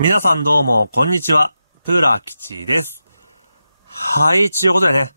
皆さんどうも、こんにちは。プーラー吉です。はい、ちゅうことでね、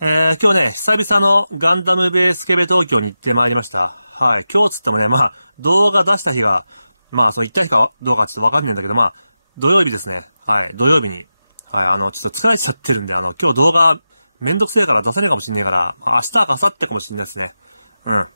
えー、今日ね、久々のガンダムベースケベ東京に行ってまいりました。はい、今日つってもね、まあ、動画出した日が、まあ、その行った日かどうかちょっとわかんないんだけど、まあ、土曜日ですね。はい、土曜日に、はい、あの、ちょっと疲れちゃってるんで、あの、今日動画めんどくせえから出せないかもしんないから、明日か明後日かもしんないですね。うん。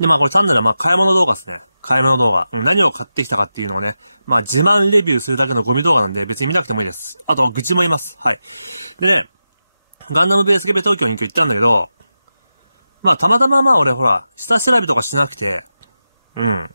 で、まあこれチャンネルはまあ買い物動画ですね。買い物動画。何を買ってきたかっていうのをね、まあ自慢レビューするだけのゴミ動画なんで別に見なくてもいいです。あと、愚痴もいます。はい。で、ガンダムベースケベ東京に今日行ったんだけど、まあたまたままあ俺ほら、下調べとかしなくて、うん。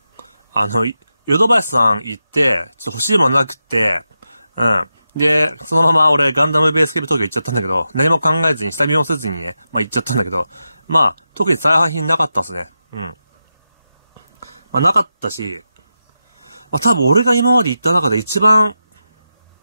あの、ヨドバシさん行って、ちょっと欲しいものなくって、うん。で、そのまま俺ガンダムベースケベ東京行っちゃったんだけど、何も考えずに下見もせずにね、まあ行っちゃったんだけど、まあ、特に再販品なかったですね。うん。まあ、なかったし、まあ、多分俺が今まで行った中で一番、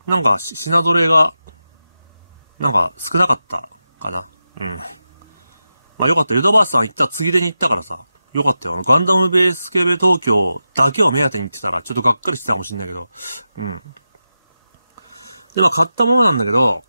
なんかし品揃えが、なんか少なかったかな。うん。まあよかった。ヨドバシさん行ったついでに行ったからさ。よかったよ。ガンダムベースケベ東京だけを目当てに行ってたら、ちょっとがっかりしてたかもしれないけど。うん。でも買ったものなんだけど、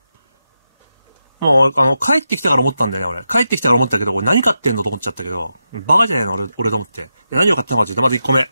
もう、あの、帰ってきたから思ったんだよね、俺。帰ってきたから思ったけど、俺何買ってんのと思っちゃったけど、バカじゃないの、俺、俺と思って。え何を買ってんのかって言って、まず1個目。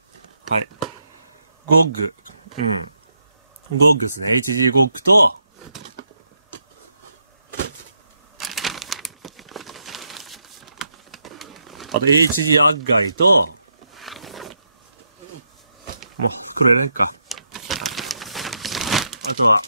はい。ゴッグ。うん。ゴッグですね。HG ゴッグと、あと HG アッガイと、もう、これねか。あとは、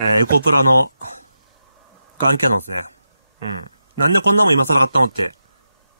えー、エコプラのガンキャノンですね。うん。なんでこんなもん今更買ったのって。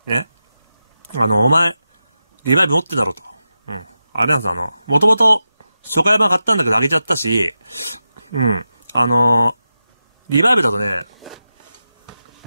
え？あの、お前、リバイブ持ってんだろと。うん。あれなんですあの、もともと初回版買ったんだけどあげちゃったし、うん。あのリバイブだとね、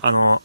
あの、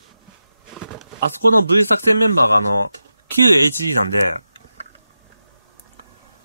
あそこの V 作戦メンバーがあの、旧 HG なんで、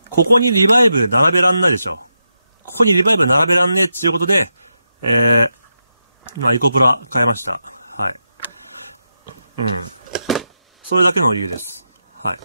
ここにリバイブ並べらんないでしょ。ここにリバイブ並べらんねえっていうことで、えー、まあ、エコプラ買いました。はい。うん。それだけの理由です。はい。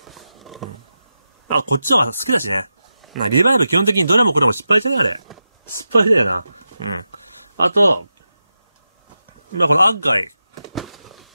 うん、あ、こっちの方が好きだしね。まあ、リバイブ基本的にどれもこれも失敗してるあれ。失敗だよな。うん。あと、だから案外、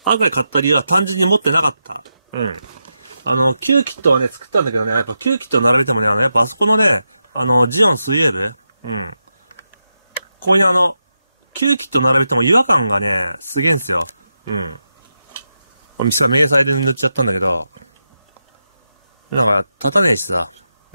案外買った理由は単純に持ってなかった。うん。あの、キューキットはね、作ったんだけどね、やっぱキューキット並べてもね、あの、やっぱあそこのね、あの、ジオン水泳部うん。ここにあの、キューキット並べても違和感がね、すげえんすよ。うん。これ下迷彩で塗っちゃったんだけど、だから、立たねえしさ、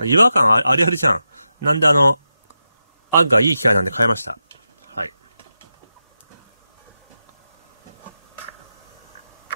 違和感あありありじゃん。なんであの、アンがいい機会なんで買いました？はい。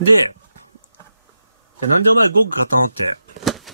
で、なんでお前ゴッグ買ったのって？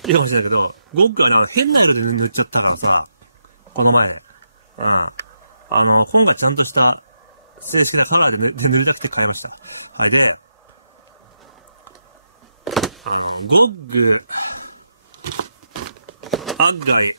言うかもしれないけど、ゴッグはね、変な色で塗っちゃったからさ、この前。うん。あの、今回ちゃんとした、正式なカラーで塗で塗りたくて買いました。はい、で、あの、ゴッグ、アッガイ、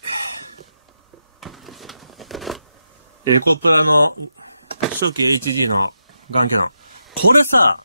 エコプラの初期 HG のガンキャン。これさ、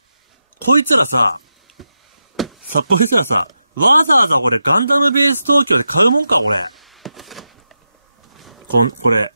こいつらさ、さ、こいつらさ、わざわざこれガンダムベース東京で買うもんか、これ。この、これ。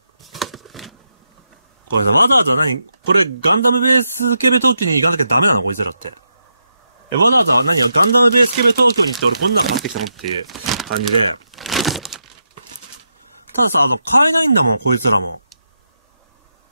これさ、わざわざ何？これガンダムベースケベ東京に行かなきゃダメなのこいつらって。え、わざわざ何？ガンダムベースケベ東京に行って俺こんなの買ってきたのっていう感じで。たださ、あの、買えないんだもん、こいつらも。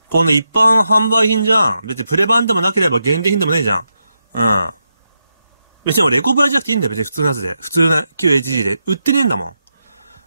この一般販売品じゃん。別にプレ版でもなければ限定品でもねえじゃん。うん。別に俺エコプラじゃなくていいんだよ、別に普通のやつで。普通な QHG で。売ってねえんだもん。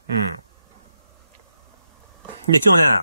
うん。で、今日ね、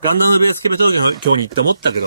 ガンダムベースケベ東京に行って思ったけど、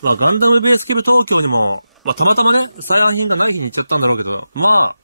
まあガンダムベースケベ東京にも、まあたまたまね、再販品がない日に行っちゃったんだろうけど、まあ、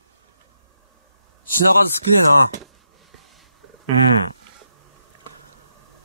品数少ねえな。うん。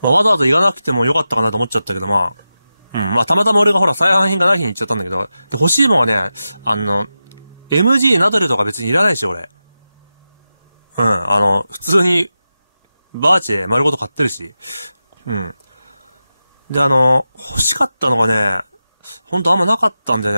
まあ、わざわざ言わなくてもよかったかなと思っちゃったけど、まあ、うん、まあ、たまたま俺がほら、再販品がない日に行っちゃったんだけど、欲しいものはね、あの、MG ナドレとか別にいらないし、俺。うん、あの、普通に、バーチで丸ごと買ってるし。うん。で、あの、欲しかったのがね、ほんとあんまなかったんでね。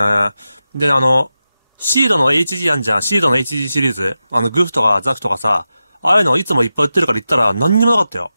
で、あの、シードの HG あんじゃん。シードの HG シリーズ。あの、グフとかザフとかさ、ああいうのいつもいっぱい売ってるから言ったら何にもなかったよ。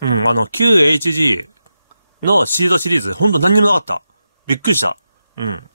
うん、あの、QHG のシードシリーズ、ほんと何にもなかった。びっくりした。うん。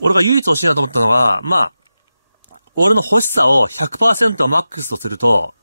俺が唯一欲しいなと思ったのは、まあ、俺の欲しさを100%マックスとすると、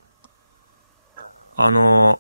あの、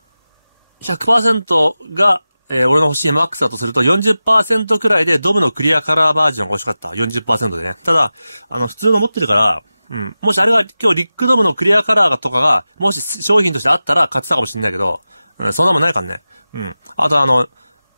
100%が、えー、俺の欲しいマックスだとすると40%くらいでドブのクリアカラーバージョンが欲しかった。40%でね。ただ、あの、普通の持ってるから、うん。もしあれが今日リックドブのクリアカラーとかが、もし商品としてあったら買ってたかもしれないけど、うん、そんなもんないからね。うん。あとあの、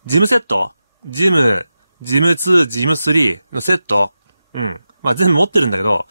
ジムセットジム、ジム2、ジム3のセットうん。まあ全部持ってるんだけど、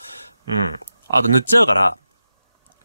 うん。あと塗っちゃうから、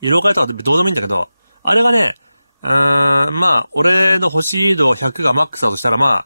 色変えとかどうでもいいんだけど、あれがね、うーん、まあ、俺の欲しい度100がマックスだとしたら、まあ、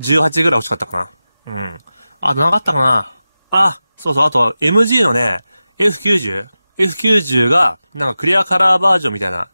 18ぐらい欲しかったかな。うん。あ、なかったかな。あ、そうそう、あと、MG のね、S90?S90 が、なんかクリアカラーバージョンみたいな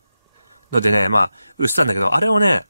のでね、まあ、売ってたんだけど、あれをね、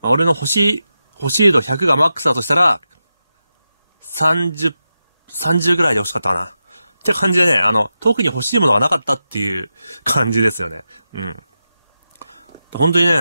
まあ、俺の欲しい、欲しい度100がマックスだとしたら、30 30ぐらいで欲しかったかな。って感じでね、あの、特に欲しいものがなかったっていう感じですよね。うん。ほんでね、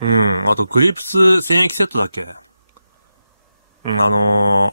うん、あとグリプス精液セットだっけ？うん、あの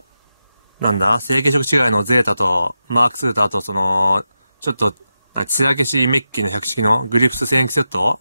ー、なんだ、成形色違いのゼータとマーク2とあとその、ちょっと、艶消しメッキの百式のグリプス精液セット？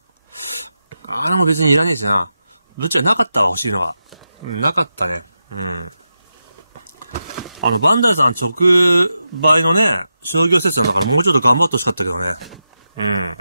あれも別にいらねえしな。どっちがなかったわ、欲しいのは。うん、なかったね。うん。あの、バンダイさん直売のね、商業施設なんかもうちょっと頑張ってほしかったけどね。うん。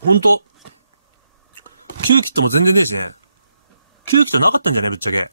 ほんと、キューキットも全然ねえしね。キューキットなかったんじゃねぶっちゃけ。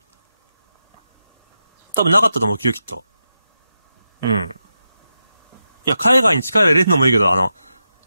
多分なかったと思う、キューキット。うん。いや、海外に力入れるのもいいけど、あの、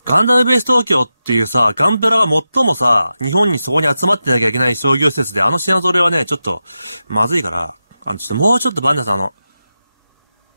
ガンダムベース東京っていうさ、キャンペラが最もさ、日本にそこに集まってなきゃいけない商業施設で、あの品揃えはね、ちょっと、まずいから、あのちょっともうちょっとバンダイさん、あの、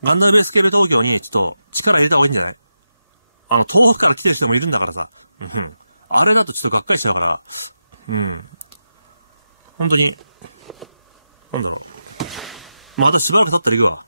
ガンダムエスケール東京にちょっと力入れた方がいいんじゃない？あの、東北から来てる人もいるんだからさ。うん。あれだとちょっとがっかりしちゃうから、うん。本当に、なんだろう。まあ、あとしばらく経ったら行くわ。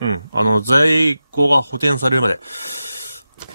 うん。あの、在庫が補填されるまで。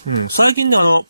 うん。最近であの、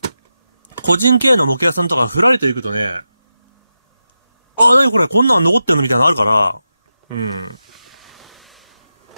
個人経営の模型屋さんとかフライト行くとね、ああ、ね、これこんなの残ってるみたいなのあるから、うん。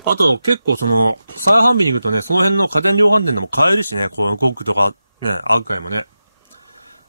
あと結構その、再販日に行くとね、その辺の家電量販店でも買えるしね、このコックとか、ね、アウカイもね。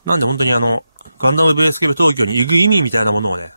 なんで本当にあの、ガンダム VS ケーブ東京に行く意味みたいなものをね、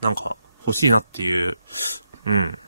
なんか欲しいなっていう、うん。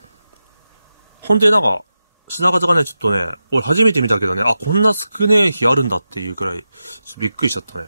本当になんか、品方がね、ちょっとね、俺初めて見たけどね、あ、こんな少ねえ日あるんだっていうくらい、びっくりしちゃったね。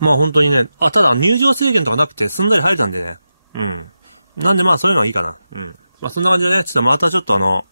うん、まあ本当にね、あ、ただ入場制限とかなくてすんなり入れたんでね。うん。なんでまあそういうのはいいかな。うん。まあ、そんな感じでね、ちょっとまたちょっとあの、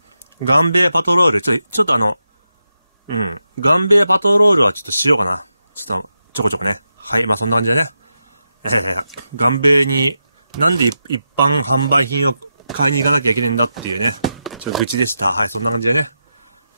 ガンベイパトロール、ちょ、ちょっとあの、うん、ガンベイパトロールはちょっとしようかな。ちょっと、ちょこちょこね。はい、まあそんな感じでね。ガンベイに、なんで一般販売品を買いに行かなきゃいけないんだっていうね、ちょっと愚痴でした。はい、そんな感じでね。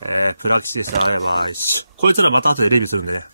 えー、プラクシスアウェバーこいつらまた後でレビューするね。